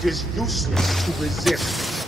It is useless to resist.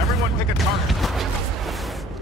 Everyone pick a target.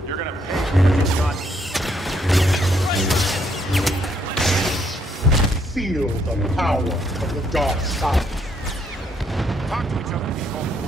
You're gonna pay for your gun. Feel the power of the dark side. Talk to each other, people.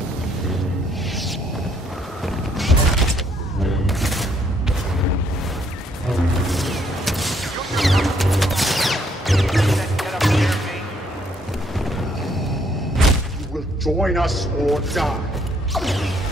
Will join us or die.